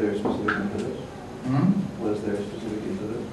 there specific into this? Hmm? Was there a specific into this?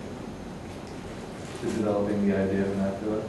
To developing the idea of an afterlife?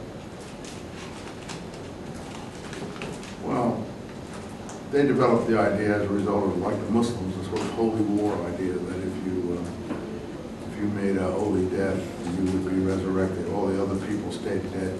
Well, they developed the idea as a result of, like the Muslims, a sort of holy war idea that if you, uh, if you made a holy death, you would be resurrected, all the other people stayed dead.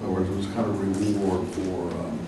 In other words, it was kind of a reward for, um,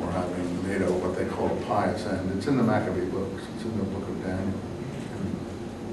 for having made a, what they call a pious end. It's in the Maccabee books, it's in the book of Daniel.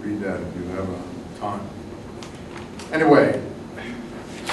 Read that if you have uh, time. Anyway,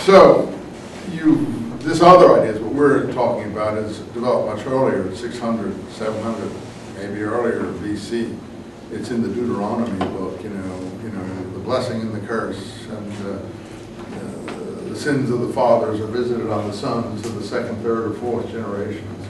so you, this other idea is what we're talking about is developed much earlier, 600, 700, maybe earlier BC. It's in the Deuteronomy book, you know, you know, the blessing and the curse, and uh, uh, the sins of the fathers are visited on the sons of the second, third, or fourth generations.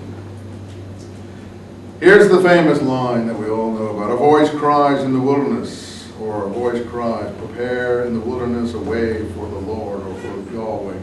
Here's the famous line that we all know about, a voice cries in the wilderness, or a voice cries, prepare in the wilderness a way for the Lord, or for Yahweh.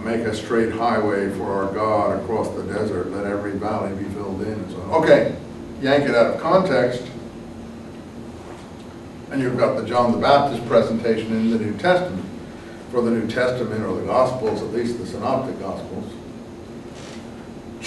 Make a straight highway for our God across the desert, let every valley be filled in, so. Okay, yank it out of context, and you've got the John the Baptist presentation in the New Testament. For the New Testament, or the Gospels, at least the Synoptic Gospels,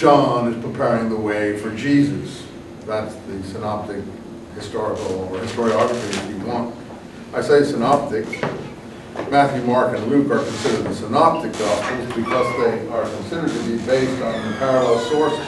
John is preparing the way for Jesus. That's the synoptic historical or historiography if you want. I say synoptic. Matthew, Mark, and Luke are considered the synoptic gospels because they are considered to be based on parallel sources.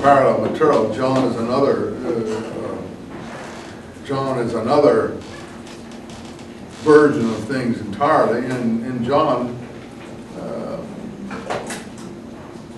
Parallel material. John is another. Uh, uh, John is another version of things entirely, and in John, uh,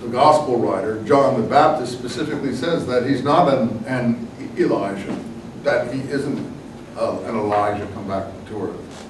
the gospel writer, John the Baptist, specifically says that he's not an, an Elijah, that he isn't uh, an Elijah come back to earth.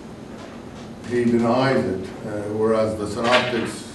He denies it, uh, whereas the synoptics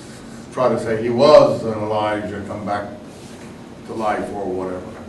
try to say he was an Elijah come back to life or whatever.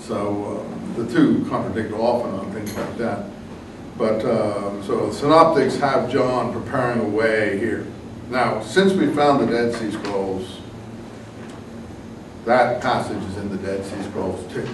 So uh, the two contradict often on things like that. But, um, so synoptics have John preparing a way here. Now, since we found the Dead Sea Scrolls, that passage is in the Dead Sea Scrolls too.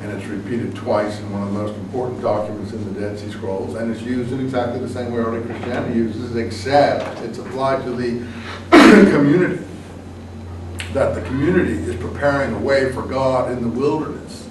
And it's repeated twice in one of the most important documents in the Dead Sea Scrolls, and it's used in exactly the same way early Christianity uses, except it's applied to the community. That the community is preparing a way for God in the wilderness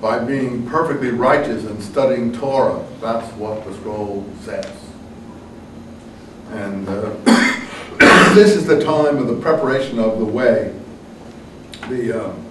by being perfectly righteous and studying Torah. That's what the scroll says. And uh, this is the time of the preparation of the way. The, um,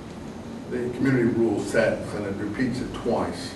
the community rule says, and it repeats it twice.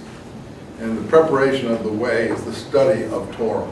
And the preparation of the way is the study of Torah.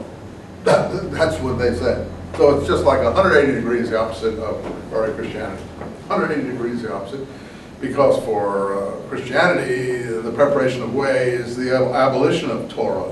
That, that's what they said. So it's just like 180 degrees the opposite of early Christianity. 180 degrees the opposite because for uh, Christianity, the preparation of way is the abolition of Torah.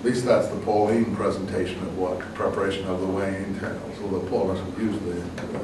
At least that's the Pauline presentation of what preparation of the way entails, although Paul doesn't use the, uh,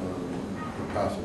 the passage.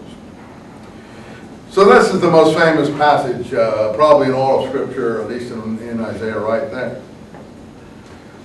So this is the most famous passage, uh, probably in all of Scripture, at least in, in Isaiah right there.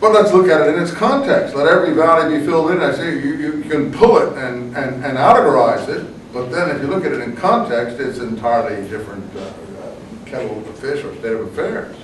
But let's look at it in its context. Let every valley be filled in. I say you, you can pull it and, and, and allegorize it, but then if you look at it in context, it's entirely different uh, uh, kettle of fish or state of affairs.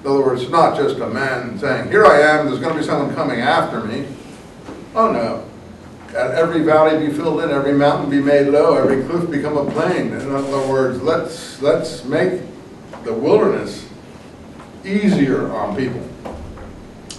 In other words, not just a man saying, here I am, there's going to be someone coming after me. Oh no. Let every valley be filled in, every mountain be made low, every cliff become a plain. In other words, let's, let's make the wilderness easier on people.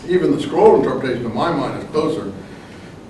Even the scroll interpretation of my mind is closer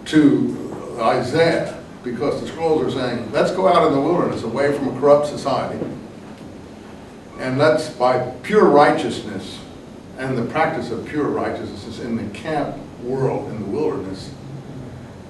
to Isaiah because the scrolls are saying, let's go out in the wilderness away from a corrupt society. And let's, by pure righteousness and the practice of pure righteousness in the camp world in the wilderness,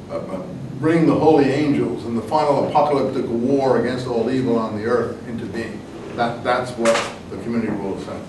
uh, uh, bring the holy angels and the final apocalyptic war against all evil on the earth into being. That, that's what the community rule is saying.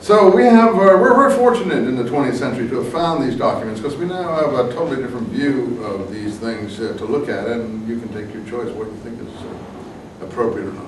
So we have, uh, we're very fortunate in the 20th century to have found these documents because we now have a totally different view of these things uh, to look at and you can take your choice what you think is uh, appropriate or not.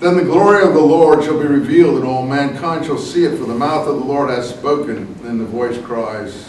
Then the glory of the Lord shall be revealed and all mankind shall see it for the mouth of the Lord has spoken and the voice cries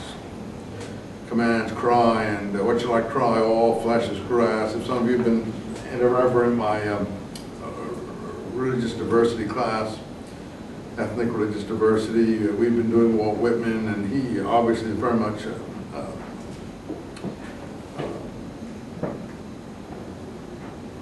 commands, cry, and uh, what shall I cry, all flesh is grass. If some of you have been ever in my um, uh, religious diversity class, ethnic religious diversity, uh, we've been doing Walt Whitman, and he obviously is very much uh, uh,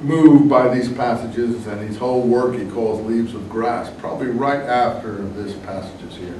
moved by these passages and his whole work he calls Leaves of Grass, probably right after this passages here.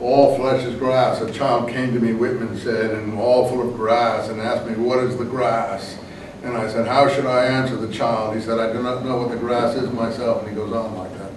All flesh is grass. A child came to me, Whitman said, and all full of grass, and asked me, what is the grass? And I said, how should I answer the child? He said, I do not know what the grass is myself, and he goes on like that.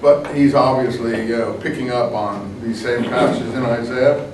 But he's obviously you know, picking up on these same passages in Isaiah,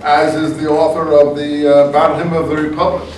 as is the author of the uh, Battle Hymn of the Republic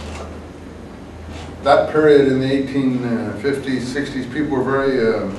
that period in the 1850s, 60s, people were very, um,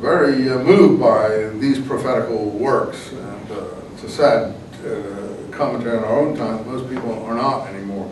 very uh, moved by these prophetical works. And uh, it's a sad uh, commentary on our own time. Most people are not anymore.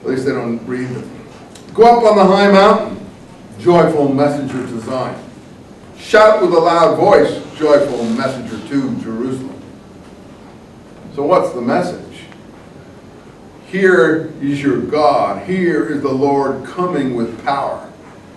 At least they don't read them. Go up on the high mountain, joyful messenger to Zion. Shout with a loud voice, joyful messenger to Jerusalem. So what's the message? Here is your God. Here is the Lord coming with power.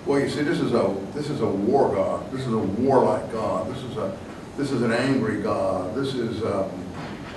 Well, you see, this is a this is a war God. This is a warlike God. This is a this is an angry God. This is um,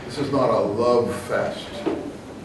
this is not a love fest.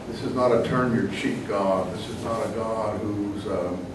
This is not a turn your cheek God. This is not a God who's. Um,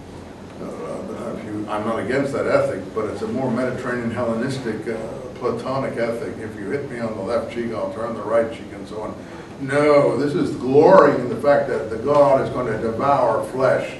uh, if you, I'm not against that ethic, but it's a more Mediterranean Hellenistic, uh, Platonic ethic. If you hit me on the left cheek, I'll turn the right cheek, and so on. No, this is glorying in the fact that the God is going to devour flesh.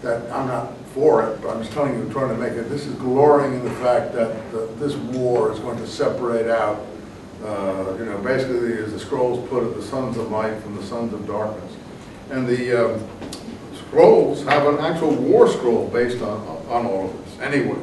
That I'm not for it, but I'm just telling you, trying to make it. This is glorying in the fact that the, this war is going to separate out. Uh, you know, basically, as the scrolls put it, the sons of light from the sons of darkness, and the um, scrolls have an actual war scroll based on on all of this. Anyway,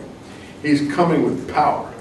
he's coming with power.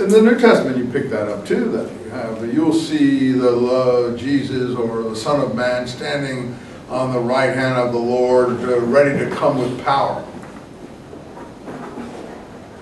In the New Testament, you pick that up too. You have, you'll see the Jesus or the Son of Man standing on the right hand of the Lord, uh, ready to come with power.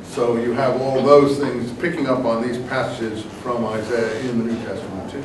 So you have all those things picking up on these passages from Isaiah in the New Testament too.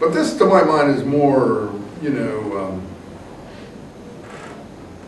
But this, to my mind, is more, you know, um,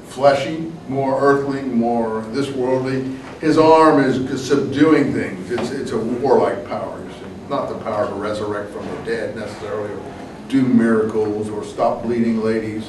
fleshy, more earthly, more this worldly. His arm is subduing things. It's, it's a warlike power. Not the power to resurrect from the dead necessarily, or do miracles, or stop bleeding ladies.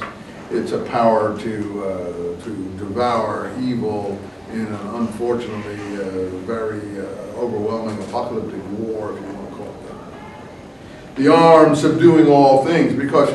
It's a power to, uh, to devour evil in an unfortunately uh, very uh, overwhelming apocalyptic war, if you want to call it that. The arm subduing all things, because